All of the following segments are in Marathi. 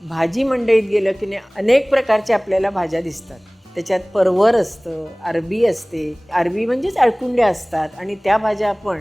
भाजी मंडईत गेलं की नाही अनेक प्रकारच्या आपल्याला भाज्या दिसतात. त्याच्यात परवर असतं अरबी असते. अरबी म्हणजेच अळकुंड्या असतात आणि त्या भाज्या आपण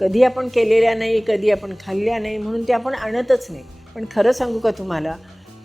कधी आपण केलेल्या नाही कधी आपण खाल्ल्या नाही म्हणून त्या आपण आणतच नाही. पण खरं सांगू का तुम्हाला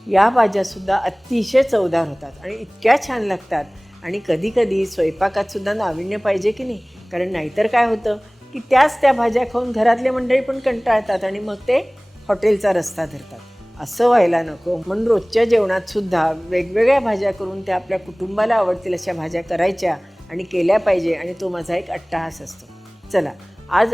या भाज्यासुद्धा अतिशय चवदार होतात आणि इतक्या छान लागतात. आणि कधीकधी स्वयंपाकातसुद्धा नाविन्य पाहिजे की नाही? कारण नाहीतर काय होतं की त्याच त्या भाज्या खाऊन घरातले मंडळी पण कंटाळतात आणि मग ते हॉटेलचा रस्ता धरतात. असं व्हायला नको. म्हणून रोजच्या जेवणात सुद्धा वेगवेगळ्या भाज्या करून त्या आपल्या कुटुंबाला आवडतील अशा भाज्या करायच्या आणि केल्या पाहिजे आणि तो माझा एक अट्टाहास असतो. चला आज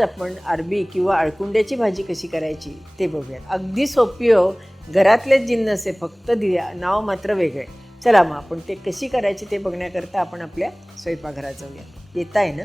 आपण अरबी किंवा अळकुंड्याची भाजी कशी करायची ते बघूयात. अगदी सोपी हो घरातलेच जिन्नस आहे फक्त दिया नाव मात्र वेगळे. चला मग आपण ते कशी करायची ते बघण्याकरता आपण आपल्या स्वयंपाकघरात जाऊया. येत आहे ना?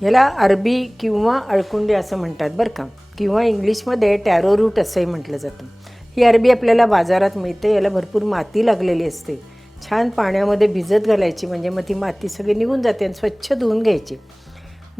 ह्याला अरबी किंवा अळकुंडी असं म्हणतात बरं का. किंवा इंग्लिशमध्ये टॅरो रूट असंही म्हटलं जातं. ही अरबी आपल्याला बाजारात मिळते याला भरपूर माती लागलेली असते. छान पाण्यामध्ये भिजत घालायची म्हणजे मग ती माती सगळी निघून जाते आणि स्वच्छ धुवून घ्यायची.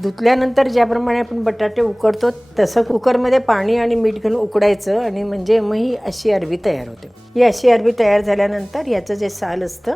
धुतल्यानंतर ज्याप्रमाणे आपण बटाटे उकडतो तसं कुकरमध्ये पाणी आणि मीठ घालून उकडायचं आणि म्हणजे मग ही अशी अरबी तयार होते. ही अशी अरबी तयार झाल्यानंतर याचं जे साल असतं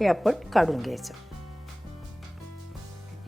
हे आपण काढून घ्यायचं.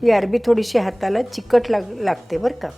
ही अरबी थोडीशी हाताला चिकट लाग लागते बरं का.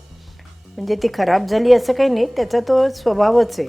म्हणजे ती खराब झाली असं काही नाही त्याचा तो स्वभावच आहे.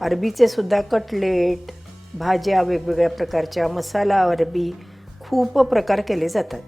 अरबीचे सुद्धा कटलेट भाज्या वेगवेगळ्या प्रकारच्या मसाला अरबी खूप प्रकार केले जातात.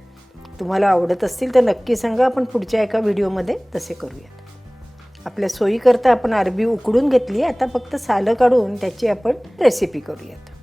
तुम्हाला आवडत असतील तर नक्की सांगा आपण पुढच्या एका व्हिडिओमध्ये तसे करूयात. आपल्या सोयीकरता आपण अरबी उकडून घेतली आता फक्त सालं काढून त्याची आपण रेसिपी करूयात.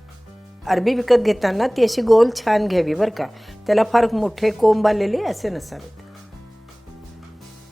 अरबी विकत घेताना ती अशी गोल छान घ्यावी बरं का. त्याला फार मोठे कोंब आलेले असे नसावेत.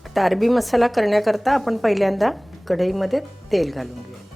आता अरबी मसाला करण्याकरता आपण पहिल्यांदा कढईमध्ये तेल घालून घेऊयात.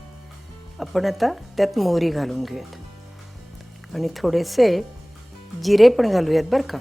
आपण आता त्यात मोहरी घालून घेऊयात. आणि थोडेसे जिरे पण घालूयात बरं का.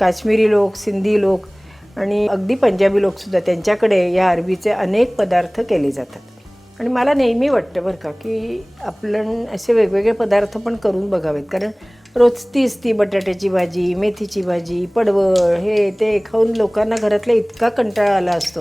काश्मीरी लोक सिंधी लोक आणि अगदी पंजाबी लोकसुद्धा त्यांच्याकडे या अरबीचे अनेक पदार्थ केले जातात. आणि मला नेहमी वाटतं बरं का की आपण असे वेगवेगळे पदार्थ पण करून बघावेत. कारण रोज तीच ती बटाट्याची भाजी मेथीची भाजी पडवळ हे ते खाऊन लोकांना घरातला इतका कंटाळा आला असतो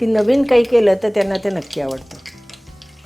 की नवीन काही केलं तर त्यांना ते नक्की आवडतं.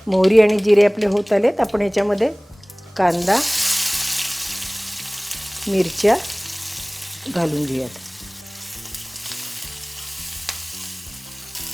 मोहरी आणि जिरे आपले होत आलेत. आपण याच्यामध्ये कांदा मिरच्या घालून घेऊयात.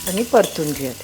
आणि परतून घेऊयात.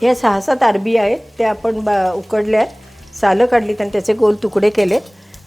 हे सहा सात अरबी आहेत ते आपण बा आहेत. सालं काढली आणि त्याचे गोल तुकडे केले.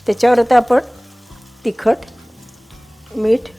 त्याच्यावर आता आपण तिखट मीठ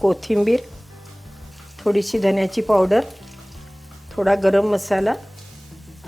कोथिंबीर थोडीशी धन्याची पावडर थोडा गरम मसाला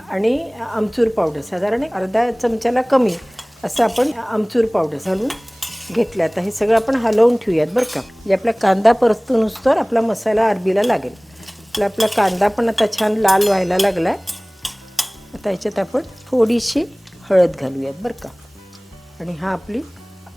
आणि आमचूर पावडर. साधारण एक अर्धा चमच्याला कमी असं आपण आमचूर पावडर घालून घेतलं आता हे सगळं आपण हलवून ठेवूयात बरं का. म्हणजे आपला कांदा परतून तर आपला मसाला अरबीला लागेल. आपला आपला कांदा पण आता छान लाल व्हायला लागला आहे आता याच्यात आपण थोडीशी हळद घालूयात बरं का. आणि हा आपली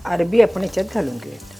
अरबी आपण याच्यात घालून घेऊयात.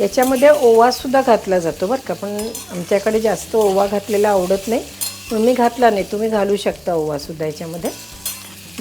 याच्यामध्ये ओवासुद्धा घातला जातो बरं का पण आमच्याकडे जास्त ओवा घातलेला आवडत नाही. पण मी घातला नाही तुम्ही घालू शकता ओवासुद्धा याच्यामध्ये.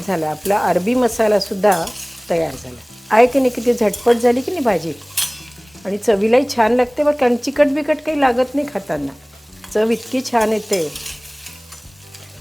झाला आपला अरबी मसालासुद्धा तयार झाला. आहे की नाही किती झटपट झाली की नाही भाजी? आणि चवीलाही छान लागते बरं कारण चिकट बिकट काही लागत नाही खाताना. चव इतकी छान येते.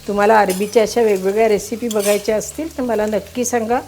तुम्हाला अरबीच्या अशा वेगवेगळ्या रेसिपी बघायच्या असतील तर मला नक्की सांगा.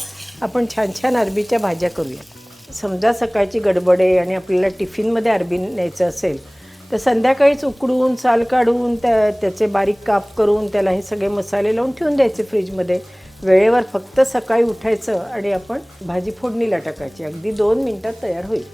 आपण छान छान अरबीच्या भाज्या करूया. समजा सकाळची गडबड आहे आणि आपल्याला टिफिनमध्ये अरबी न्यायचं असेल तर संध्याकाळीच उकडून साल काढून त्या त्याचे बारीक काप करून त्याला हे सगळे मसाले लावून ठेवून द्यायचे फ्रीजमध्ये. वेळेवर फक्त सकाळी उठायचं आणि आपण भाजी फोडणीला टाकायची. अगदी दोन मिनटात तयार होईल.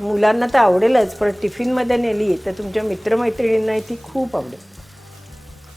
मुलांना तर आवडेलच पण टिफिनमध्ये नेली तर तुमच्या मित्रमैत्रिणींनाही ती खूप आवडेल.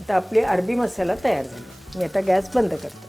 आता आपली अरबी मसाला तयार झाली. मी आता गॅस बंद करते.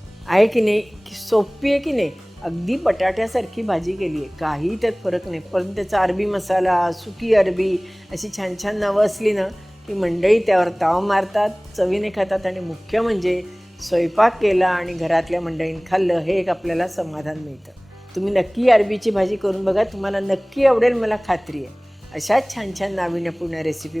आहे की नाही? सोपी आहे की नाही? अगदी बटाट्यासारखी भाजी केली आहे काही त्यात फरक नाही. पण त्याचा अरबी मसाला सुकी अरबी अशी छान छान नावं असली ना की मंडळी त्यावर ताव मारतात चवीने खातात आणि मुख्य म्हणजे स्वयंपाक केला आणि घरातल्या मंडळींनी खाल्लं हे एक आपल्याला समाधान मिळतं. तुम्ही नक्की अरबीची भाजी करून बघा. तुम्हाला नक्की आवडेल मला खात्री आहे. अशाच छान छान नाविन्यपूर्ण रेसिपी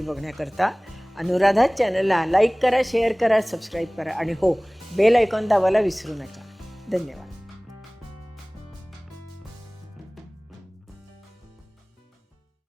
बघण्याकरता अनुराधा चॅनलला लाईक करा शेअर करा सबस्क्राईब करा आणि हो बेल ऐकॉन दाबायला विसरू नका. धन्यवाद.